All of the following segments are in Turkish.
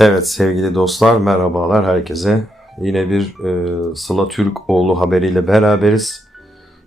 Evet sevgili dostlar merhabalar herkese. Yine bir e, Sıla Türkoğlu haberiyle beraberiz.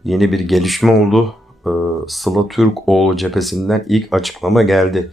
Yeni bir gelişme oldu. E, Sıla Türkoğlu cephesinden ilk açıklama geldi.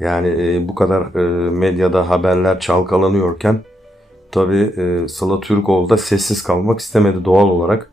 Yani e, bu kadar e, medyada haberler çalkalanıyorken tabi e, Sıla Türkoğlu da sessiz kalmak istemedi doğal olarak.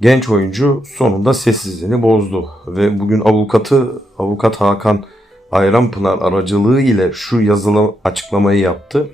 Genç oyuncu sonunda sessizliğini bozdu ve bugün avukatı avukat Hakan Ayranpınar aracılığı ile şu yazılı açıklamayı yaptı.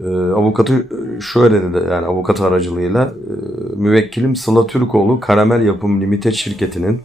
Ee, avukatı şöyle dedi yani avukat aracılığıyla e, müvekkilim Sıla Türkoğlu Karamel Yapım Limited şirketinin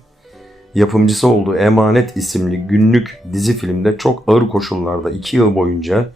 yapımcısı olduğu Emanet isimli günlük dizi filmde çok ağır koşullarda 2 yıl boyunca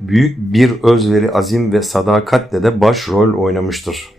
büyük bir özveri, azim ve sadakatle de başrol oynamıştır.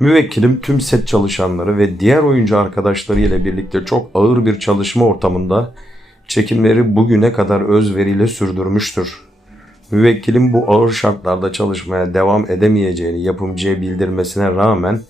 Müvekkilim tüm set çalışanları ve diğer oyuncu arkadaşları ile birlikte çok ağır bir çalışma ortamında çekimleri bugüne kadar özveriyle sürdürmüştür. Müvekkilim bu ağır şartlarda çalışmaya devam edemeyeceğini yapımcıya bildirmesine rağmen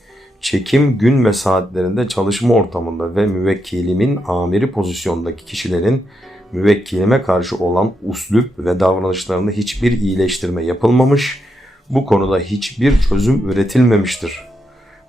çekim gün ve saatlerinde çalışma ortamında ve müvekkilimin amiri pozisyondaki kişilerin müvekkilime karşı olan uslup ve davranışlarında hiçbir iyileştirme yapılmamış, bu konuda hiçbir çözüm üretilmemiştir.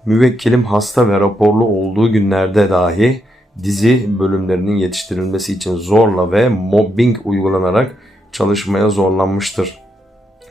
Müvekkilim hasta ve raporlu olduğu günlerde dahi dizi bölümlerinin yetiştirilmesi için zorla ve mobbing uygulanarak çalışmaya zorlanmıştır.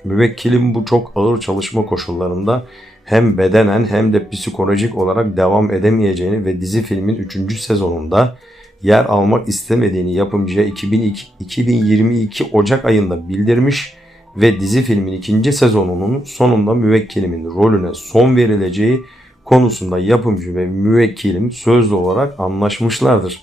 Müvekkilim bu çok ağır çalışma koşullarında hem bedenen hem de psikolojik olarak devam edemeyeceğini ve dizi filmin 3. sezonunda yer almak istemediğini yapımcıya 2002, 2022 Ocak ayında bildirmiş ve dizi filmin ikinci sezonunun sonunda müvekkilimin rolüne son verileceği konusunda yapımcı ve müvekkilim sözlü olarak anlaşmışlardır.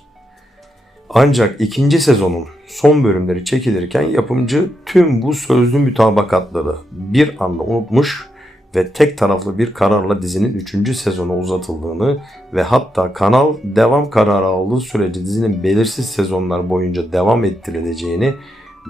Ancak ikinci sezonun son bölümleri çekilirken yapımcı tüm bu sözlü mütabakatları bir anda unutmuş ve tek taraflı bir kararla dizinin 3. sezonu uzatıldığını ve hatta kanal devam kararı aldığı sürece dizinin belirsiz sezonlar boyunca devam ettirileceğini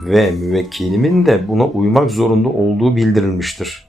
ve müvekkilimin de buna uymak zorunda olduğu bildirilmiştir.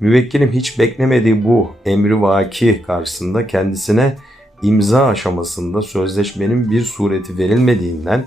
Müvekkilim hiç beklemediği bu emri vaki karşısında kendisine imza aşamasında sözleşmenin bir sureti verilmediğinden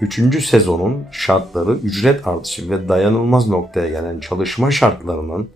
3. sezonun şartları, ücret artışı ve dayanılmaz noktaya gelen çalışma şartlarının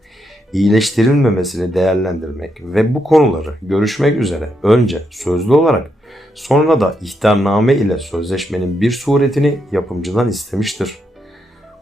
iyileştirilmemesini değerlendirmek ve bu konuları görüşmek üzere önce sözlü olarak sonra da ihtarname ile sözleşmenin bir suretini yapımcıdan istemiştir.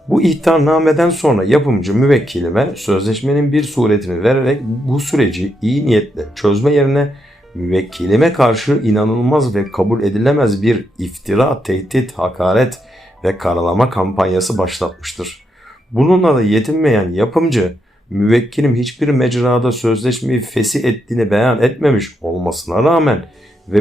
Bu ihtarnameden sonra yapımcı müvekkilime sözleşmenin bir suretini vererek bu süreci iyi niyetle çözme yerine müvekkilime karşı inanılmaz ve kabul edilemez bir iftira, tehdit, hakaret ve karalama kampanyası başlatmıştır. Bununla da yetinmeyen yapımcı müvekkilim hiçbir mecrada sözleşmeyi fesih ettiğini beyan etmemiş olmasına rağmen ve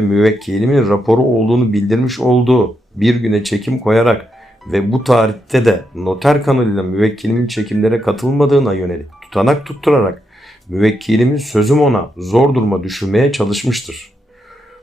müvekkilimin raporu olduğunu bildirmiş olduğu bir güne çekim koyarak ve bu tarihte de noter kanalıyla müvekkilimin çekimlere katılmadığına yönelik tutanak tutturarak müvekkilimin sözüm ona zor duruma düşürmeye çalışmıştır.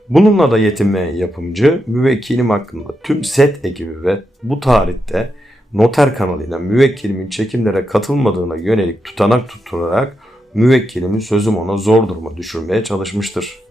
Bununla da yetinmeyen yapımcı müvekkilim hakkında tüm set ekibi ve bu tarihte noter kanalıyla müvekkilimin çekimlere katılmadığına yönelik tutanak tutturarak müvekkilimin sözüm ona zor duruma düşürmeye çalışmıştır.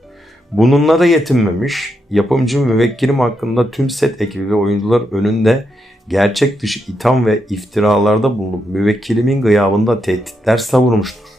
Bununla da yetinmemiş, yapımcı müvekkilim hakkında tüm set ekibi ve oyuncular önünde gerçek dışı itham ve iftiralarda bulunup müvekkilimin gıyabında tehditler savurmuştur.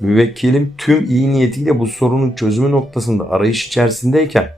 Müvekkilim tüm iyi niyetiyle bu sorunun çözümü noktasında arayış içerisindeyken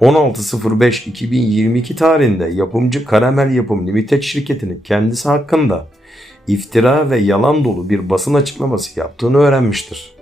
16.05.2022 tarihinde yapımcı Karamel Yapım Limited şirketinin kendisi hakkında iftira ve yalan dolu bir basın açıklaması yaptığını öğrenmiştir.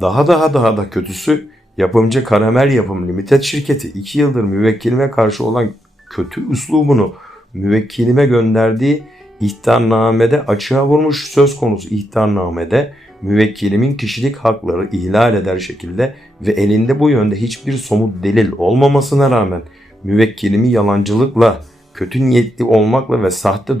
Daha daha daha da kötüsü yapımcı Karamel Yapım Limited şirketi 2 yıldır müvekkilime karşı olan kötü üslubunu müvekkilime gönderdiği ihtarnamede açığa vurmuş söz konusu ihtarnamede müvekkilimin kişilik hakları ihlal eder şekilde ve elinde bu yönde hiçbir somut delil olmamasına rağmen müvekkilimi yalancılıkla, kötü niyetli olmakla ve sahte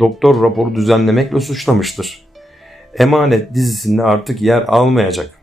doktor raporu düzenlemekle suçlamıştır. Emanet dizisinde artık yer almayacak.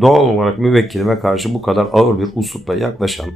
Doğal olarak müvekkilime karşı bu kadar ağır bir uslupla yaklaşan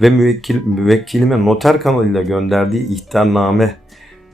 ve müvekkil, müvekkilime noter kanalıyla gönderdiği ihtarname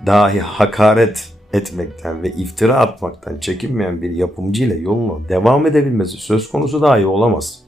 dahi hakaret etmekten ve iftira atmaktan çekinmeyen bir yapımcı ile yoluna devam edebilmesi söz konusu dahi olamaz.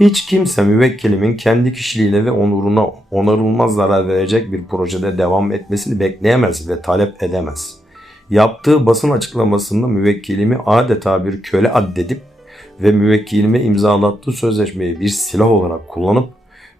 Hiç kimse müvekkilimin kendi kişiliğine ve onuruna onarılmaz zarar verecek bir projede devam etmesini bekleyemez ve talep edemez. Yaptığı basın açıklamasında müvekkilimi adeta bir köle addedip ve müvekkilime imzalattığı sözleşmeyi bir silah olarak kullanıp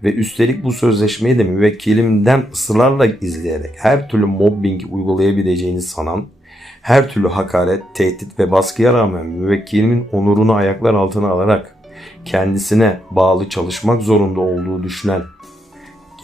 ve üstelik bu sözleşmeyi de müvekkilimden ısrarla izleyerek her türlü mobbing uygulayabileceğini sanan, her türlü hakaret, tehdit ve baskıya rağmen müvekkilimin onurunu ayaklar altına alarak kendisine bağlı çalışmak zorunda olduğu düşünen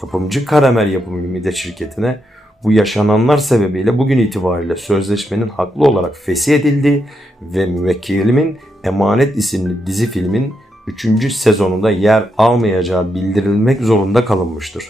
yapımcı Karamel Yapım Limited şirketine bu yaşananlar sebebiyle bugün itibariyle sözleşmenin haklı olarak fesih edildiği ve müvekkilimin Emanet isimli dizi filmin 3. sezonunda yer almayacağı bildirilmek zorunda kalınmıştır.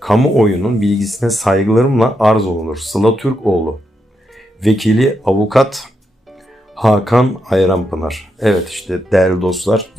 Kamuoyunun bilgisine saygılarımla arz olunur. Sıla Türkoğlu Vekili Avukat Hakan Ayranpınar. Evet işte değerli dostlar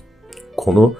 konu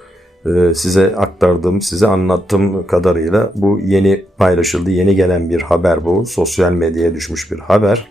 size aktardığım, size anlattığım kadarıyla bu yeni paylaşıldı, yeni gelen bir haber bu. Sosyal medyaya düşmüş bir haber.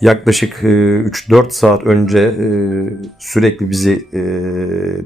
Yaklaşık e, 3-4 saat önce e, sürekli bizi e,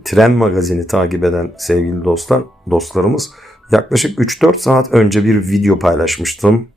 Tren Magazini takip eden sevgili dostlar, dostlarımız yaklaşık 3-4 saat önce bir video paylaşmıştım.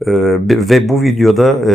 E, ve bu videoda e,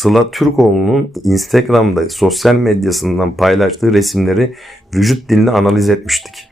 Sıla Türkoğlu'nun Instagram'da sosyal medyasından paylaştığı resimleri vücut dilini analiz etmiştik.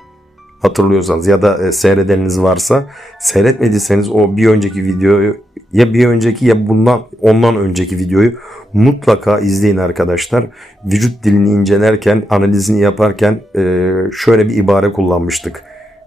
Hatırlıyorsanız ya da e, seyredeniniz varsa seyretmediyseniz o bir önceki videoyu ya bir önceki ya bundan ondan önceki videoyu mutlaka izleyin arkadaşlar. Vücut dilini incelerken analizini yaparken e, şöyle bir ibare kullanmıştık.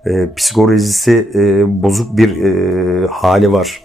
E, psikolojisi bozuk bir hali var.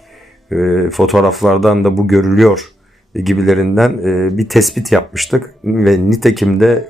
Fotoğraflardan da bu görülüyor gibilerinden e, bir tespit yapmıştık ve nitekim de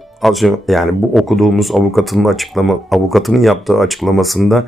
yani bu okuduğumuz avukatın açıklama avukatının yaptığı açıklamasında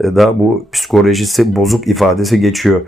e, da bu psikolojisi bozuk ifadesi geçiyor.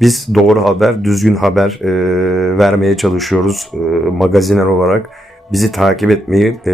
Biz doğru haber, düzgün haber e, vermeye çalışıyoruz e, magazinel olarak. Bizi takip etmeyi e,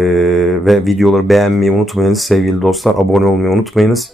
ve videoları beğenmeyi unutmayınız sevgili dostlar. Abone olmayı unutmayınız.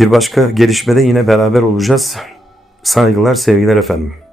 Bir başka gelişmede yine beraber olacağız. Saygılar, sevgiler efendim.